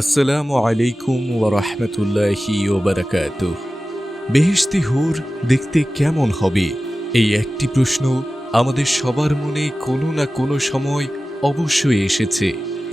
আসসালামু আলাইকুম ওরহমতুল্লাহি ওবরাকাত বেহেশতি হুর, দেখতে কেমন হবে? এই একটি প্রশ্ন আমাদের সবার মনে কোনো না কোনো সময় অবশ্যই এসেছে।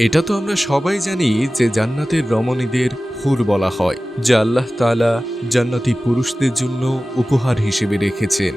এটা তো আমরা সবাই জানি যে জান্নাতের রমণীদের হুর বলা হয়, যা আল্লাহ তাআলা জান্নাতি পুরুষদের জন্য উপহার হিসেবে রেখেছেন।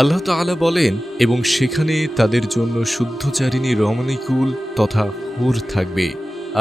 আল্লাহ তাআলা বলেন, এবং সেখানে তাদের জন্য শুদ্ধচারিণী রমণীকুল তথা হুর থাকবে,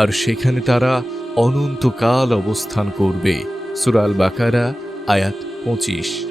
আর সেখানে তারা অনন্তকাল অবস্থান করবে। সুরাল বাকারা আয়াত পঁচিশ।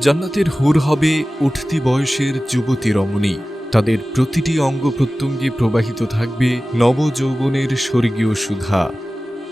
জান্নাতের হুর হবে উঠতি বয়সের যুবতী রমণী। তাদের প্রতিটি অঙ্গ প্রত্যঙ্গে প্রবাহিত থাকবে নবযৌবনের স্বর্গীয় সুধা।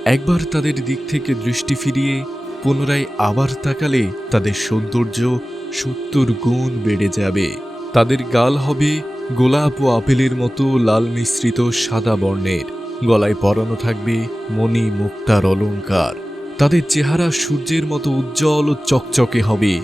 একবার তাদের দিক থেকে দৃষ্টি ফিরিয়ে, পুনরায় আবার তাকালে তাদের সৌন্দর্য সত্তর গুণ বেড়ে যাবে। তাদের গাল হবে গোলাপ ও আপেলের মতো লাল মিশ্রিত সাদা বর্ণের। গলায় পরানো থাকবে মণি মুক্তার অলঙ্কার তাদের চেহারা সূর্যের মতো উজ্জ্বল ও চকচকে হবে।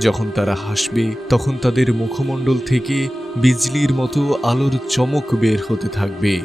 যখন তারা হাসবে, তখন তাদের মুখমণ্ডল থেকে বিজলির মতো আলোর চমক বের হতে থাকবে।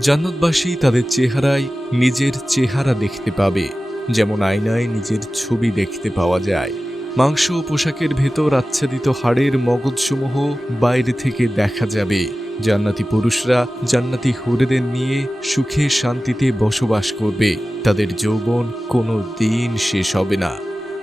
জান্নাতবাসী তাদের চেহারায় নিজের চেহারা দেখতে পাবে, যেমন আয়নায় নিজের ছবি দেখতে পাওয়া যায়। মাংস ও পোশাকের ভেতর আচ্ছাদিত হাড়ের মগজসমূহ বাইরে থেকে দেখা যাবে। জান্নাতি পুরুষরা জান্নাতি হুরেদের নিয়ে সুখে শান্তিতে বসবাস করবে। তাদের যৌবন কোনো দিন শেষ হবে না।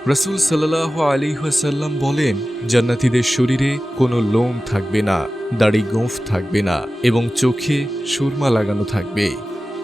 রসুল সাল্লাহ আলী সাল্লাম বলেন, জান্নাতিদের শরীরে কোনো লোম থাকবে না, দাড়ি গোঁফ থাকবে না এবং চোখে সুরমা লাগানো থাকবে।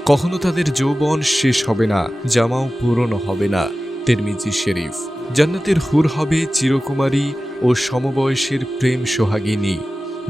কখনো তাদের যৌবন শেষ হবে না, জামাও পুরনো হবে না। তেরমিজি শরীফ। জান্নাতের হুর হবে চিরকুমারী ও সমবয়সের প্রেম সোহাগিনী।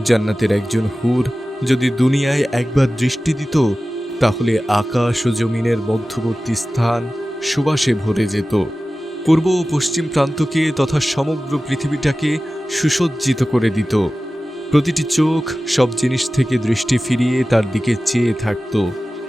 জান্নাতের একজন হুর যদি দুনিয়ায় একবার দৃষ্টি দিত, তাহলে আকাশ ও জমিনের মধ্যবর্তী স্থান সুবাসে ভরে যেত। পূর্ব ও পশ্চিম প্রান্তকে তথা সমগ্র পৃথিবীটাকে সুসজ্জিত করে দিত। প্রতিটি চোখ সব জিনিস থেকে দৃষ্টি ফিরিয়ে তার দিকে চেয়ে থাকত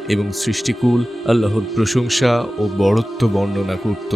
এবং সৃষ্টিকুল আল্লাহর প্রশংসা ও বড়ত্ব বর্ণনা করত।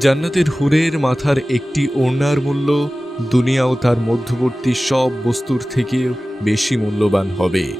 জান্নাতের হুরের মাথার একটি ওড়নার মূল্য দুনিয়াও তার মধ্যবর্তী সব বস্তুর থেকে বেশি মূল্যবান হবে।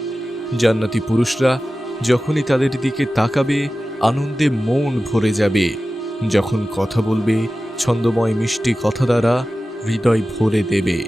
জান্নাতি পুরুষরা যখনই তাদের দিকে তাকাবে, আনন্দে মন ভরে যাবে। যখন কথা বলবে, ছন্দময় মিষ্টি কথা দ্বারা হৃদয় ভরে দেবে।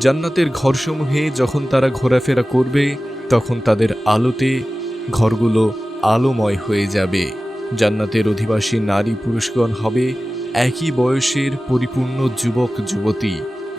জান্নাতের ঘরসমূহে যখন তারা ঘোরাফেরা করবে, তখন তাদের আলোতে ঘরগুলো আলোময় হয়ে যাবে। জান্নাতের অধিবাসী নারী পুরুষগণ হবে একই বয়সের পরিপূর্ণ যুবক, যুবতী।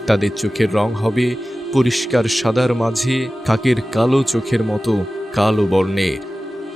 তাদের চোখের রং হবে পরিষ্কার সাদার মাঝে, কাকের কালো চোখের মতো কালো বর্ণের।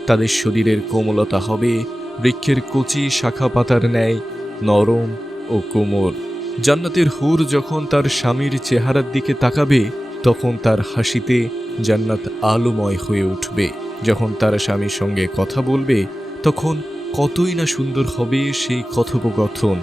তাদের শরীরের কোমলতা হবে বৃক্ষের কচি শাখা পাতার ন্যায়, নরম ও কোমল জান্নাতের হুর যখন তার স্বামীর চেহারার দিকে তাকাবে, তখন তার হাসিতে জান্নাত আলোময় হয়ে উঠবে। যখন তার স্বামীর সঙ্গে কথা বলবে, তখন কতই না সুন্দর হবে সেই কথোপকথন।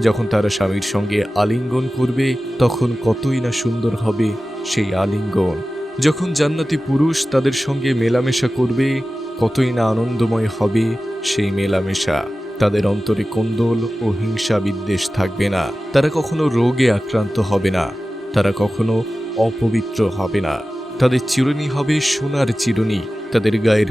যখন তারা স্বামীর সঙ্গে আলিঙ্গন করবে, তখন কতই না সুন্দর হবে সেই আলিঙ্গন। যখন জান্নাতি পুরুষ তাদের সঙ্গে মেলামেশা করবে, কতই না আনন্দময় হবে সেই মেলামেশা। তাদের অন্তরে কোন্দল ও হিংসা বিদ্বেষ থাকবে না। তারা কখনো রোগে আক্রান্ত হবে না। তারা কখনো অপবিত্র হবে না। তাদের চিরুনি হবে সোনার চিরুনি, তাদের গায়ের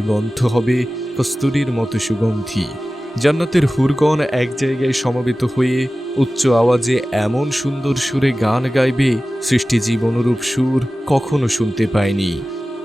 গন্ধ হবে কস্তুরীর মতো সুগন্ধি। জান্নাতের হুরগণ এক জায়গায় সমবেত হয়ে উচ্চ আওয়াজে এমন সুন্দর সুরে গান গাইবে সৃষ্টিজীব অনুরূপ সুর কখনো শুনতে পায়নি।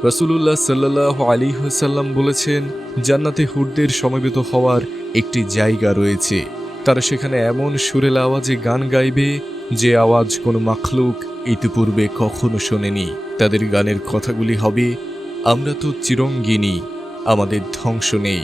রসুলুল্লাহ সাল্লাহ আলী সাল্লাম বলেছেন, জান্নাতে হুরদের সমবেত হওয়ার একটি জায়গা রয়েছে। তারা সেখানে এমন সুরেল আওয়াজে গান গাইবে যে আওয়াজ কোনো মাখলুক ইতিপূর্বে কখনো শোনেনি। তাদের গানের কথাগুলি হবে, আমরা তো চিরঙ্গিনী, আমাদের ধ্বংস নেই।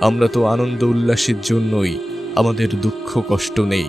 আমরা তো আনন্দ উল্লাসের জন্যই, আমাদের দুঃখ কষ্ট নেই।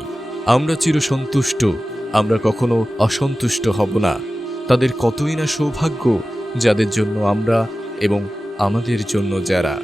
আমরা চিরসন্তুষ্ট, আমরা কখনো অসন্তুষ্ট হব না। তাদের কতই না সৌভাগ্য, যাদের জন্য আমরা এবং আমাদের জন্য যারা।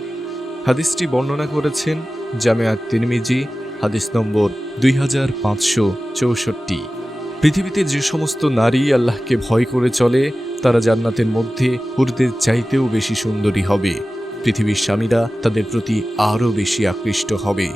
হাদিসটি বর্ণনা করেছেন জামেয়াত তিরমিজি হাদিস নম্বর দুই হাজার পাঁচশো চৌষট্টি। পৃথিবীতে যে সমস্ত নারী আল্লাহকে ভয় করে চলে, তারা জান্নাতের মধ্যে হুরদের চাইতেও বেশি সুন্দরী হবে। পৃথিবীর স্বামীরা তাদের প্রতি আরও বেশি আকৃষ্ট হবে।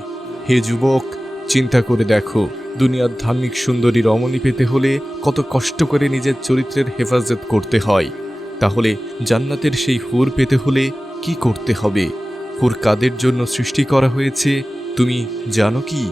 হে যুবক, চিন্তা করে দেখো, দুনিয়ার ধার্মিক সুন্দরী রমণী পেতে হলে কত কষ্ট করে নিজের চরিত্রের হেফাজত করতে হয়। তাহলে জান্নাতের সেই হুর পেতে হলে কি করতে হবে? হুর কাদের জন্য সৃষ্টি করা হয়েছে? তুমি জানো কি?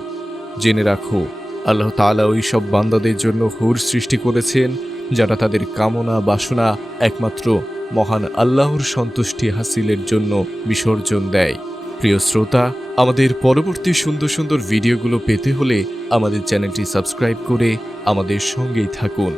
জেনে রাখো, আল্লাহ তাআলা ওই সব বান্দাদের জন্য হুর সৃষ্টি করেছেন, যারা তাদের কামনা, বাসনা একমাত্র মহান আল্লাহর সন্তুষ্টি হাসিলের জন্য বিসর্জন দেয়। প্রিয় শ্রোতা, আমাদের পরবর্তী সুন্দর সুন্দর ভিডিওগুলো পেতে হলে আমাদের চ্যানেলটি সাবস্ক্রাইব করে আমাদের সঙ্গেই থাকুন।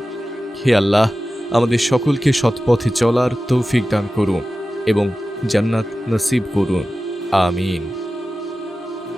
হে আল্লাহ, আমাদের সকলকে সৎপথে চলার তৌফিক দান করুন এবং জান্নাত নসিব করুন। আমিন।